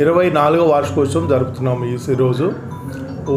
ఇరవై నాలుగో వార్షికోత్సవం జరుపుతున్నాము ఈ రోజు. ఓ,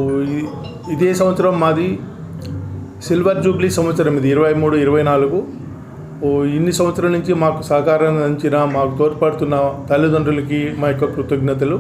ఇదే సంవత్సరం మాది సిల్వర్ జూబ్లీ సంవత్సరం ఇది ఇరవై మూడు ఇరవై నాలుగు. ఓ ఇన్ని సంవత్సరాల నుంచి మాకు సహకారం అందించిన మాకు తోడ్పడుతున్న తల్లిదండ్రులకి మా యొక్క కృతజ్ఞతలు.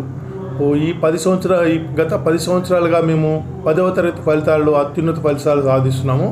ఓ ఈ పది సంవత్సరాల ఈ గత పది సంవత్సరాలుగా మేము పదవ తరగతి ఫలితాల్లో అత్యున్నత ఫలితాలు సాధిస్తున్నాము.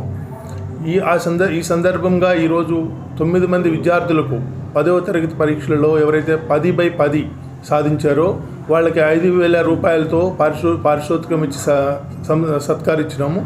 ఈ ఆ సందర్ ఈ సందర్భంగా ఈరోజు తొమ్మిది మంది విద్యార్థులకు పదవ తరగతి పరీక్షలలో ఎవరైతే పది బై పది సాధించారో వాళ్ళకి ఐదు వేల రూపాయలతో పారిశో పారితోషికం ఇచ్చి స- సత్కరించినాము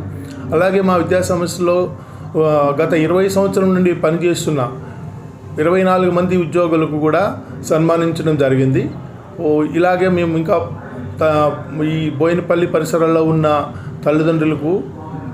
అలాగే మా విద్యా సంస్థలో గత ఇరవై సంవత్సరం నుండి పనిచేస్తున్న ఇరవై నాలుగు మంది ఉద్యోగులకు కూడా సన్మానించడం జరిగింది. ఓ ఇలాగే మేము ఇంకా త- ఈ బోయినపల్లి పరిసరాల్లో ఉన్న తల్లిదండ్రులకు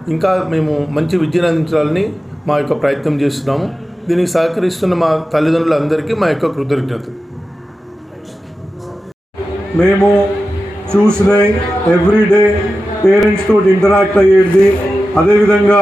ఇంకా మేము మంచి విద్యను అందించాలని మా యొక్క ప్రయత్నం చేస్తున్నాము. దీనికి సహకరిస్తున్న మా తల్లిదండ్రులందరికీ మా యొక్క కృతజ్ఞతలు. మేము చూసినాయి ఎవ్రీడే పేరెంట్స్ తోటి ఇంటరాక్ట్ అయ్యేది. అదేవిధంగా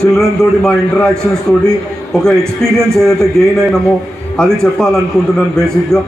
చిల్డ్రన్ తోటి మా ఇంటరాక్షన్స్ తోటి ఒక ఎక్స్పీరియన్స్ ఏదైతే గెయిన్ అయినామో అది చెప్పాలనుకుంటున్నాను బేసిక్గా.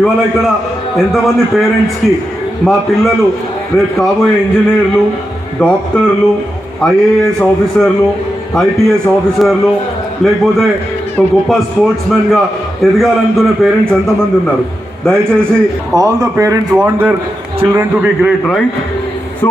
ఇవాళ ఇక్కడ ఎంతమంది పేరెంట్స్కి మా పిల్లలు రేపు కాబోయే ఇంజనీర్లు డాక్టర్లు ఐఏఎస్ ఆఫీసర్లు ఐపీఎస్ ఆఫీసర్లు లేకపోతే ఒక గొప్ప స్పోర్ట్స్ ఎదగాలనుకునే పేరెంట్స్ ఎంతమంది ఉన్నారు? దయచేసి all the parents want their children to be great right so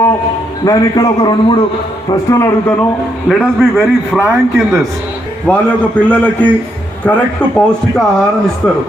నేను ఇక్కడ ఒక రెండు మూడు ప్రశ్నలు అడుగుతాను. Let us be very frank in this వాళ్ళ యొక్క పిల్లలకి కరెక్ట్ పౌష్టిక ఆహారం ఇస్తారు.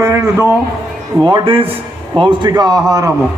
పేరెంట్స్ నో వాట్ ఈస్ పౌష్టిక ఆహారము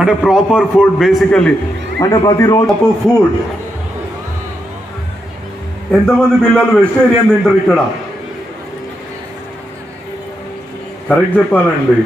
అంటే ప్రాపర్ ఫుడ్ బేసికలీ అంటే ప్రతిరోజు ఫుడ్ ఎంతమంది పిల్లలు వెజిటేరియన్ తింటారు ఇక్కడ? కరెక్ట్ చెప్పాలండి.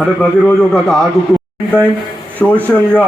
అంటే ప్రతిరోజు ఒక ఆకుకు టైం సోషల్గా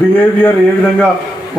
బిహేవియర్ ఏ విధంగా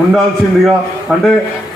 ఉండాల్సిందిగా. అంటే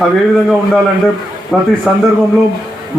అవి ఏ విధంగా ఉండాలంటే ప్రతి సందర్భంలో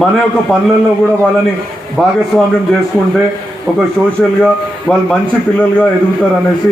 మన యొక్క పనులలో కూడా వాళ్ళని భాగస్వామ్యం చేసుకుంటే ఒక సోషల్గా వాళ్ళు మంచి పిల్లలుగా ఎదుగుతారు అనేసి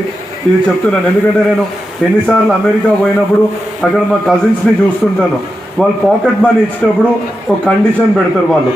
ఇది చెప్తున్నాను. ఎందుకంటే నేను ఎన్నిసార్లు అమెరికా పోయినప్పుడు అక్కడ మా కజిన్స్ని చూస్తుంటాను. వాళ్ళు పాకెట్ మనీ ఇచ్చినప్పుడు ఒక కండిషన్ పెడతారు వాళ్ళు.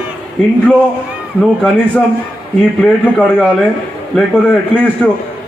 ఇంట్లో నువ్వు కనీసం ఈ ప్లేట్లు కడగాలి. లేకపోతే అట్లీస్ట్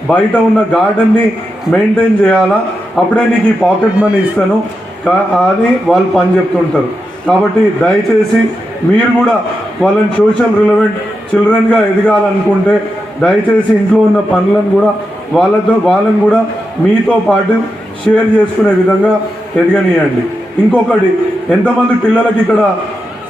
బయట ఉన్న గార్డెన్ని మెయింటైన్ చేయాలా? అప్పుడే నీకు ఈ పాకెట్ మనీ ఇస్తాను. కా- అని వాళ్ళు పని చెప్తుంటారు. కాబట్టి దయచేసి మీరు కూడా వాళ్ళని సోషల్ రిలవెంట్ చిల్డ్రన్గా ఎదగాలనుకుంటే దయచేసి ఇంట్లో ఉన్న పనులను కూడా వాళ్ళతో వాళ్ళని కూడా మీతో పాటు షేర్ చేసుకునే విధంగా ఎదగనియండి. ఇంకొకటి ఎంతమంది పిల్లలకి ఇక్కడ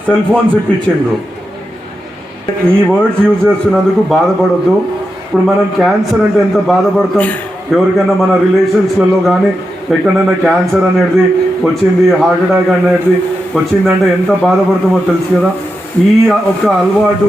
సెల్ ఫోన్స్ ఇప్పించిండ్రు? ఈ వర్డ్స్ యూజ్ చేస్తున్నందుకు బాధపడొద్దు. ఇప్పుడు మనం క్యాన్సర్ అంటే ఎంత బాధపడతాం? ఎవరికైనా మన రిలేషన్స్లలో కానీ ఎక్కడైనా క్యాన్సర్ అనేది వచ్చింది హార్ట్ అటాక్ అనేది వచ్చిందంటే ఎంత బాధపడతామో తెలుసు కదా? ఈ ఒక అలవాటు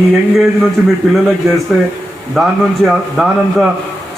ఈ యంగ్ ఏజ్ నుంచి మీ పిల్లలకు చేస్తే దాని నుంచి దానంత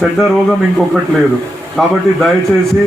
చెడ్డ రోగం ఇంకొకటి లేదు. కాబట్టి దయచేసి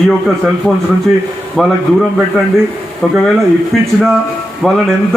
ఈ యొక్క సెల్ ఫోన్స్ నుంచి వాళ్ళకి దూరం పెట్టండి. ఒకవేళ ఇప్పించినా వాళ్ళని ఎంత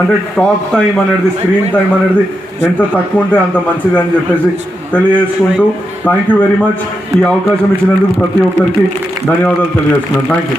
అంటే టాక్ టైం అనేది స్క్రీన్ టైం అనేది ఎంత తక్కువ ఉంటే అంత మంచిది అని చెప్పేసి తెలియజేసుకుంటూ థ్యాంక్ యూ వెరీ మచ్ ఈ అవకాశం ఇచ్చినందుకు ప్రతి ఒక్కరికి ధన్యవాదాలు తెలియజేస్తున్నాను. థ్యాంక్ యూ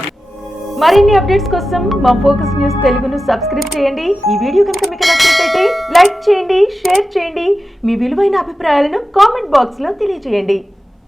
మరిన్ని అప్డేట్స్ కోసం మా ఫోకస్ న్యూస్ తెలుగును సబ్స్క్రైబ్ చేయండి. ఈ వీడియో కనుక మీకు నచ్చినట్లయితే లైక్ చేయండి షేర్ చేయండి. మీ విలువైన అభిప్రాయాలను కామెంట్ బాక్స్లో తెలియజేయండి.